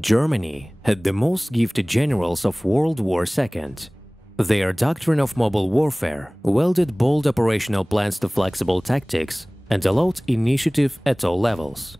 Germany had the most gifted generals of World War II. Their doctrine of mobile warfare welded bold operational plans to flexible tactics and allowed initiative at all levels.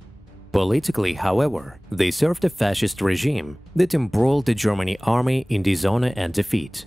Politically, however, they served a fascist regime that embroiled the German army in dishonor and defeat.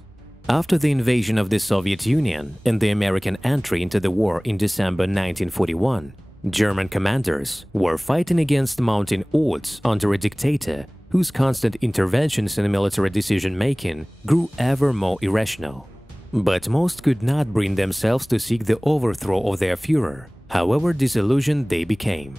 After the invasion of the Soviet Union and the American entry into the war in December 1941, German commanders were fighting against mounting odds under a dictator whose constant interventions in military decision-making grew ever more irrational. But most could not bring themselves to seek the overthrow of their Führer, however disillusioned they became.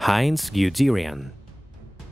Heinz Guderian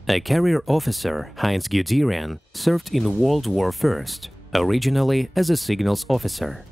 A career officer, Heinz Guderian served in World War I, originally as a signals officer.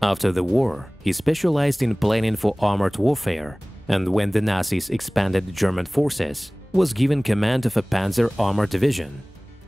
After the war, he specialized in planning for armored warfare, and when the Nazis expanded German forces, was given command of a Panzer Armor Division.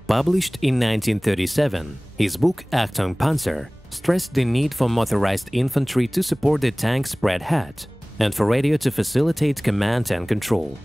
Published in 1937, his book Achtung Panzer stressed the need for motorized infantry to support the tank spearhead and for radio to facilitate command and control.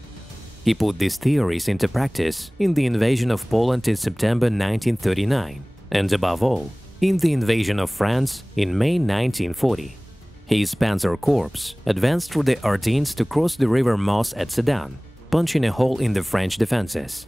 He put these theories into practice in the invasion of Poland in September 1939 and above all, in the invasion of France in May 1940. His Panzer Corps advanced through the Ardennes to cross the river Meuse at Sedan, punching a hole in the French defenses.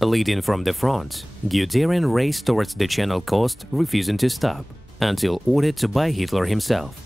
Leading from the front, Guderian raced towards the Channel coast, refusing to stop, until ordered to by Hitler himself.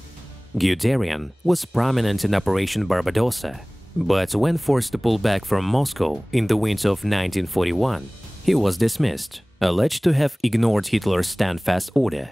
Guderian was prominent in Operation Barbarossa, but when forced to pull back from Moscow in the winter of 1941, he was dismissed alleged to have ignored Hitler's standfast order.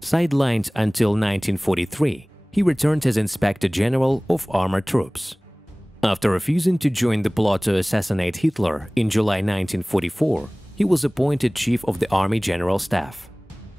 Sidelined until 1943, he returned as Inspector General of Armored Troops. After refusing to join the plot to assassinate Hitler in July 1944, he was appointed Chief of the Army General Staff.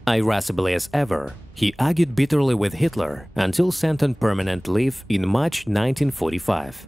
Irascibly as ever, he argued bitterly with Hitler until sent on permanent leave in March 1945.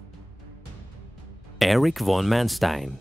Erich von Manstein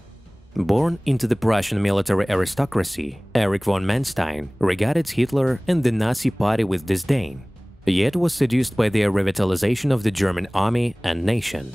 Born into the Prussian military aristocracy, Erich von Manstein regarded Hitler and the Nazi party with disdain, yet was seduced by their revitalization of the German army and nation.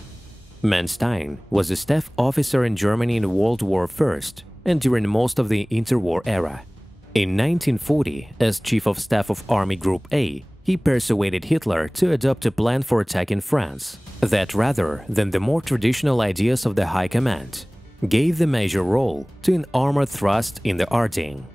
Manstein was a staff officer in Germany in World War I and during most of the interwar era. In 1940, as Chief of Staff of Army Group A, he persuaded Hitler to adopt a plan for attacking France, that rather than the more traditional ideas of the High Command, gave the major role to an armored thrust in the Ardennes.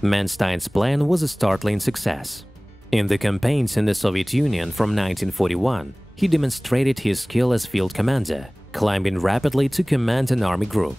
Manstein's plan was a startling success. In the campaigns in the Soviet Union from 1941, he demonstrated his skill as field commander, climbing rapidly to command an army group.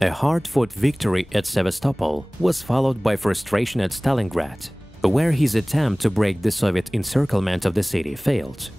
A hard-fought victory at Sevastopol was followed by frustration at Stalingrad, where his attempt to break the Soviet encirclement of the city failed.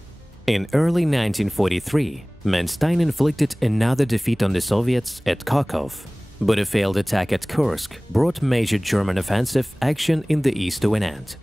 In early 1943, Manstein inflicted another defeat on the Soviets at Kharkov, but a failed attack at Kursk brought major German offensive action in the east to an end.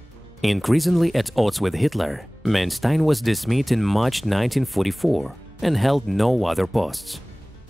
Increasingly at odds with Hitler, Manstein was dismissed in March 1944 and held no other posts.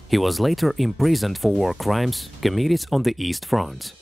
He was later imprisoned for war crimes committed on the East Front.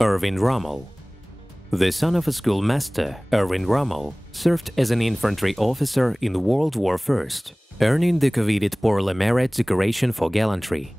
Erwin Rommel The son of a schoolmaster, Erwin Rommel served as an infantry officer in World War I earning the coveted Pour le Mérite decoration for gallantry.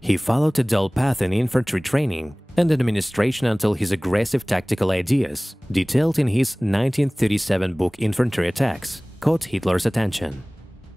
He followed a dull path in infantry training and administration until his aggressive tactical ideas, detailed in his 1937 book Infantry Attacks, caught Hitler's attention.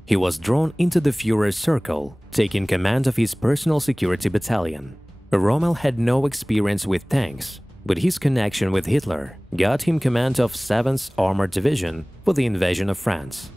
He was drawn into the Führer's circle, taking command of his personal security battalion. Rommel had no experience with tanks, but his connection with Hitler got him command of 7th Armored Division for the invasion of France.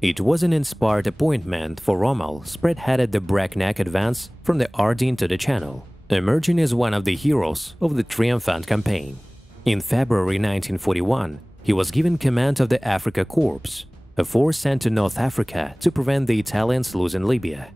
It was an inspired appointment for Rommel spearheaded the breakneck advance from the Ardennes to the Channel, emerging as one of the heroes of the triumphant campaign. In February 1941, he was given command of the Afrika Korps, a force sent to North Africa to prevent the Italians losing Libya.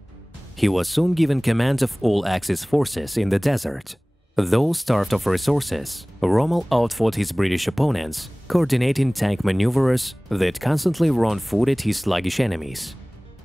He was soon given command of all Axis forces in the desert, Though starved of resources, Rommel outfought his British opponents, coordinating tank maneuvers that constantly wrong-footed his sluggish enemies.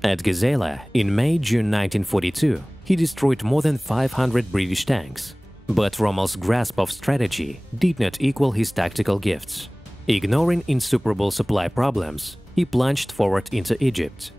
At Gazala, in May-June 1942, he destroyed more than 500 British tanks. But Rommel's grasp of strategy did not equal his tactical gifts. Ignoring insuperable supply problems, he plunged forward into Egypt.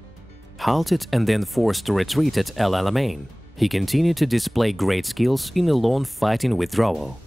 Halted and then forced to retreat at El Alamein, he continued to display great skills in a long fighting withdrawal.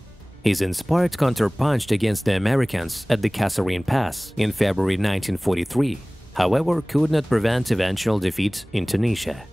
His inspired counter-punched against the Americans at the Kasserine Pass in February 1943, however, could not prevent eventual defeat in Tunisia.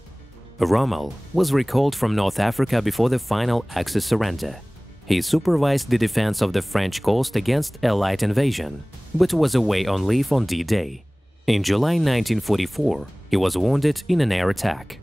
Rommel was recalled from North Africa before the final Axis surrender. He supervised the defense of the French coast against Allied invasion, but was away on leave on D-Day. In July 1944, he was wounded in an air attack.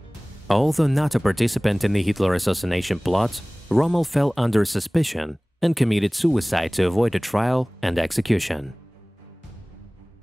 Although not a participant in the Hitler assassination plot, Rommel fell under suspicion and committed suicide to avoid a trial and execution.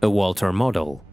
Walter Model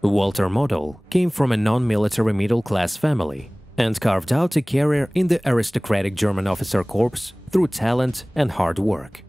Walter Model came from a non-military middle-class family and carved out a career in the aristocratic German officer corps through talent and hard work.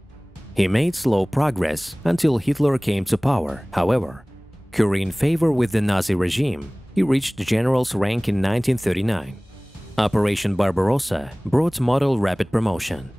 He made slow progress until Hitler came to power, however. Currying favor with the Nazi regime, he reached general's rank in 1939. Operation Barbarossa brought Model rapid promotion.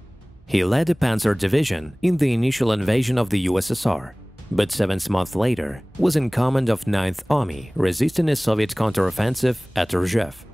He led the Panzer Division in the initial invasion of the USSR, but seven months later was in command of 9th Army resisting a Soviet counteroffensive at Rzhev.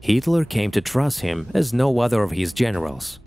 Hitler came to trust him as no other of his generals.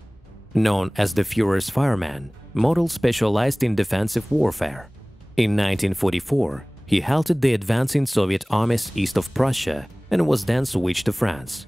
Known as the Führer's fireman, Model specialized in defensive warfare. In 1944, he halted the advancing Soviet armies east of Prussia and was then switched to France.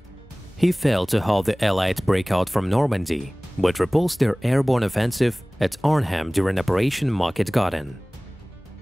He failed to halt the Allied breakout from Normandy, but repulsed their airborne offensive at Arnhem during Operation Market Garden.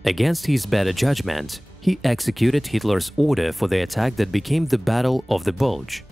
Against his better judgment, he executed Hitler's order for the attack that became the Battle of the Bulge,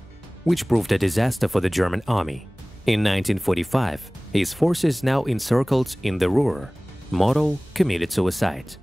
which proved a disaster for the German army. In 1945, his forces now encircled in the Ruhr, Model committed suicide.